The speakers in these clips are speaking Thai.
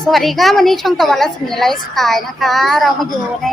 สวัสดีค่ะวันนี้ช่องตะวันรัศมีไลฟ์สไตล์นะคะ เรามาอยู่ใน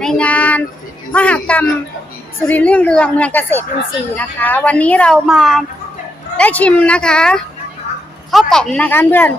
ในงานมหกรรมสุรินทร์เรื่องเรืองเมืองเกษตรอินทรีย์นะคะ วันนี้เรามาได้ชิมนะคะข้าวแต่นนะคะเพื่อน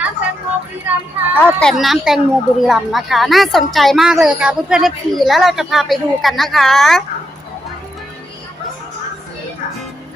น้ำแตงโมบุรีรัมย์ค่ะข้าวแต่นน้ำแตงโมบุรีรัมย์นะคะ น่าสนใจมากเลยค่ะเพื่อนๆเอฟซีแล้วเราจะพาไปดูกันนะคะ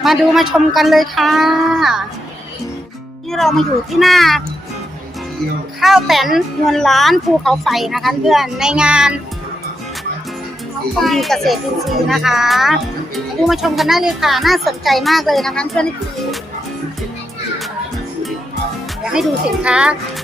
มาดูมาชมกันเลยค่ะ นี่เรามาอยู่ที่หน้า ข้าวแตนเงินล้านภูเขาไฟนะคะเพื่อนในงานของดีเกษตรอินทรีย์นะคะมาดูมาชมกันได้เลยค่ะ น่าสนใจมากเลยนะคะเพื่อนที่อยากให้ดูสินค้า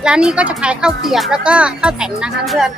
ร้านนี้ก็จะขายข้าวเกรียบแล้วก็ข้าวแตนนะคะเพื่อน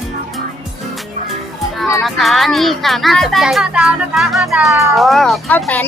เอานะคะนี่ค่ะน่าสนใจห้าดาวนะคะห้าดาวอ๋อข้าวแตน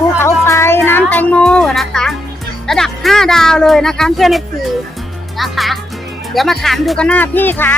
ภูเขาไฟน้ำแตงโมนะคะ ระดับ 5 ดาวเลยนะคะเพื่อนเอฟซี นะคะ เดี๋ยวมาถามดูกันหน้าพี่คะ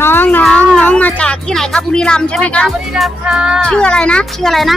น้องน้องน้องมาจากที่ไหนครับบุรีรัมย์ใช่ไหมคะบุรีรัมย์ค่ะชื่ออะไรนะชื่ออะไรนะ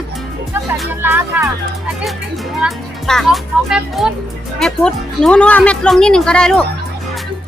ตั้งแต่เงินล้านค่ะอาชีพเป็นหัวค่ะของของแม่พุทธแม่พุทธหนูหนูเอาเม็ดลงนิดหนึ่งก็ได้ลูก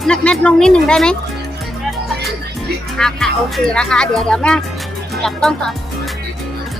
เม็ดเม็ดลงนิดหนึ่งได้ไหมอะค่ะโอเคนะคะ เดี๋ยวเดี๋ยวแม่จับต้องก่อน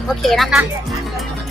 โอเคนะคะ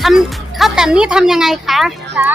ทำ ข้าวแต่นนี่ทำยังไงคะจ้ะ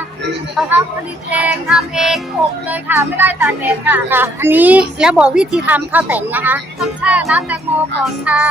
เขาทำผลิตเองทำเองอบเลยค่ะ ไม่ได้ตากแดดค่ะค่ะ อันนี้แล้วบอกวิธีทำข้าวแต่นนะคะ ต้องแช่น้ำแตงโมก่อนค่ะ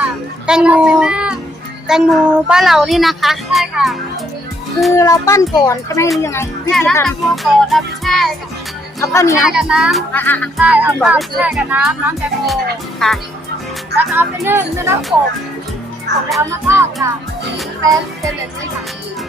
แตงโมแตงโมบ้านเรานี่นะคะ ใช่ค่ะคือเราปั้นก่อนใช่ไหมหรือยังไงวิแช่ธีน้ำแตทำงโมก่อนเอาไปแช่กับเอาข้าวเหนียวแช่กับน้อะอะอะำใช่เอาข้าวแช่กับน้ำน้ำแตงโมค่ะ แล้วก็เอาไปนึ่งนึ่งแล้วอบอบแล้วเอามาทอดค่ะเป็นเป็นแบบนี้ค่ะ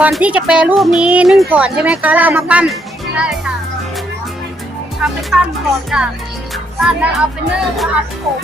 ก่อนที่จะแปรรูปนี้นึ่งก่อนใช่ไหมคะแล้วเอามาปั้นใช่ค่ะเอาไปปั้นก่อนค่ะปั้นแล้วเอาไปนึ่งแล้วเอาไปอบ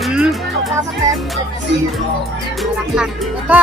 อืมอบแล้วมาแปรรูปเป็นแบบนี้เอาละค่ะแล้วก็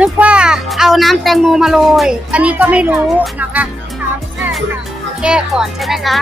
นึกว่าเอาน้ำแตงโมมาโรย อันนี้ก็ไม่รู้นะคะค่ะใช่ค่ะแก้ก่อนใช่ไหมคะ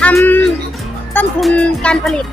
ทำต้นทุนการผลิต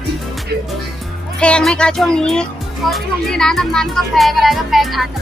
แพงไหมคะช่วงนี้ เพราะช่วงนี้นะน้ำมันก็แพงอะไรก็แพงอาจจะ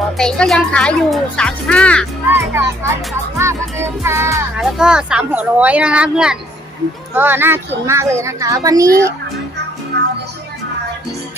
แพงค่ะแต่ก็ยังขายอยู่35ใช่ค่ะขายอยู่สามห้าเหมือนเดิมค่ะ แล้วก็สามหัวร้อยนะคะเพื่อน ก็น่ากินมากเลยนะคะ วันนี้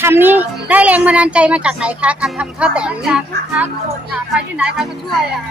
ทำนี้ได้แรงบันดาลใจมาจากไหนคะการทำข้าวแต่นจากลูกค้าทุกคนค่ะไปที่ไหนใครก็ช่วยอะ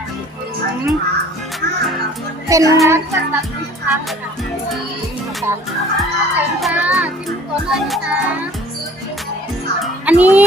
อืมเป็นจัดรับทุกครั้งเลยค่ะขอบคุณค่ะชิมก่อนได้นะคะอันนี้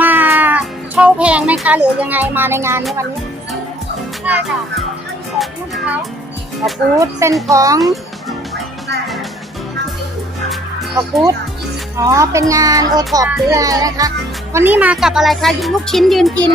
มา เช่าแพงไหมคะหรือยังไงมาในงานในวันนี้ใช่ค่ะของรุ่นเขาขอฟูดเป็นของขอฟูดอ๋อเป็นงานโอท็อปหรืออะไรนะคะ วันนี้มากับอะไรคะลูกชิ้นยืนกิน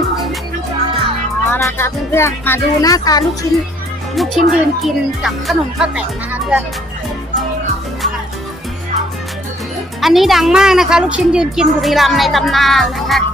อ๋อนะคะเพื่อนๆมาดูหน้าตาลูกชิ้นลูกชิ้นยืนกินกับขนมข้าวแต่นนะคะเพื่อนอันนี้ดังมากนะคะ ลูกชิ้นยืนกินบุรีรัมย์ในตำนานนะคะ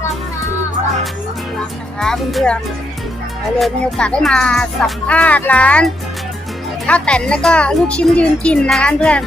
นะคะเพื่อนๆไปเลยมีโอกาสได้มาสัมภาษณ์ร้านข้าวแต่นแล้วก็ลูกชิ้นยืนกินนะคะเพื่อน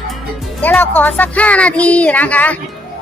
เดี๋ยวเราขอสักห้านาทีนะคะ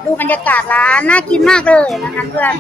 ดูบรรยากาศร้านน่ากินมากเลยนะคะเพื่อน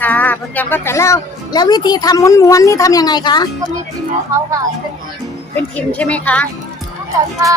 ค่ะโปรแกรมก็แต่แล้ว แล้ววิธีทำม้วนๆนี่ทำยังไงคะก็มีทีมของเขาค่ะเป็นทีมเป็นพิมพ์ใช่ไหมคะก่อนค่ะ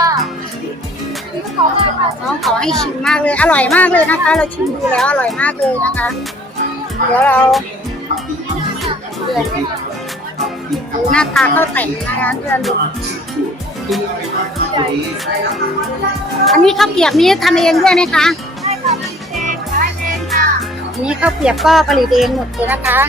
นี่ก็ขอให้ค่ะน้องขอให้ชิมมากเลย อร่อยมากเลยนะคะ เราชิมดูแล้วอร่อยมากเลยนะคะ เดี๋ยวเราเดือนดูหน้าตาข้าวแต่งนะคะเพื่อนดูอันนี้ข้าวเกรียบนี้ทำเองด้วยไหมคะใช่ค่ะเป็นเองขายเองค่ะอันนี้ข้าวเกรียบก็ผลิตเองหมดเลยนะคะ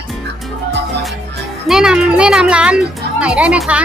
แนะนำแนะนำร้านไหนได้ไหมคะ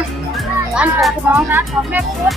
ร้านของคุณน้องร้านของแม่พุทธ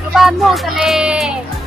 อยู่บ้านม่วงทะเล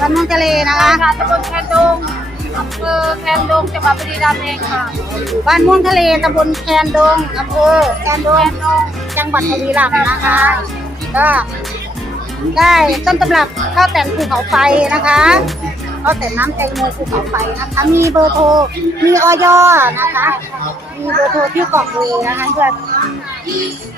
ร้านน้องทะเลนะคะค่ะตำบลแคนดง อำเภอแคนดงจังหวัดบุรีรัมย์เองค่ะอยู่บ้านม่วงทะเลตำบลแคนดงอำเภอแคนดงจังหวัดบุรีรัมย์นะคะ ก็ได้ต้นตำรับข้าวแต่นภูเขาไฟนะคะข้าวแต่นน้ำแตงโมภูเขาไฟนะคะ มีเบอร์โทร มีออยนะคะ มีเบอร์โทรที่กล่องเลยนะคะเพื่อน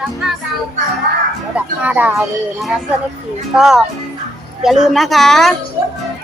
รับห้าดาวค่ะดับ5ดาวเลยนะคะเพื่อนเอฟซีก็อย่าลืมนะคะ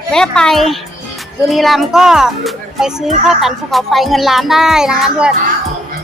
แวะไป บุรีรัมย์ก็ไปซื้อข้าวต่นภูเขาไฟเงินล้านได้นะคะเพื่อน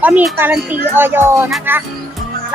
ก็มีการันตีออยนะคะ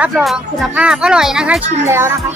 รับรองคุณภาพอร่อยนะคะ ชิมแล้วนะคะ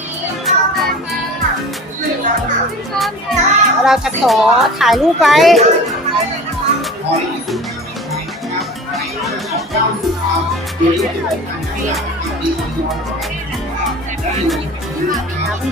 เราจะขอถ่ายรูปไว้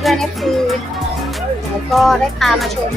เพื่อนๆเอฟซี ก็ได้พามาชม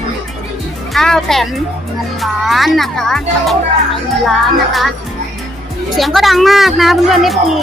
ข้าวแตนเงินล้านนะคะเงินล้านนะคะ เสียงก็ดังมากนะเพื่อนๆเอฟซี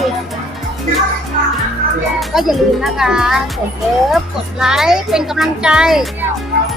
ก็อย่าลืมนะคะกดเลิฟกดไลค์เป็นกำลังใจ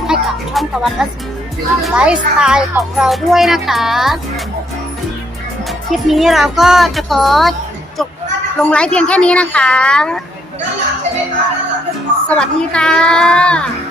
ให้กับช่องตะวันรัศมีไลฟ์สไตล์ของเราด้วยนะคะ คลิปนี้เราก็จะขอจบลงไลฟ์เพียงแค่นี้นะคะ สวัสดีค่ะ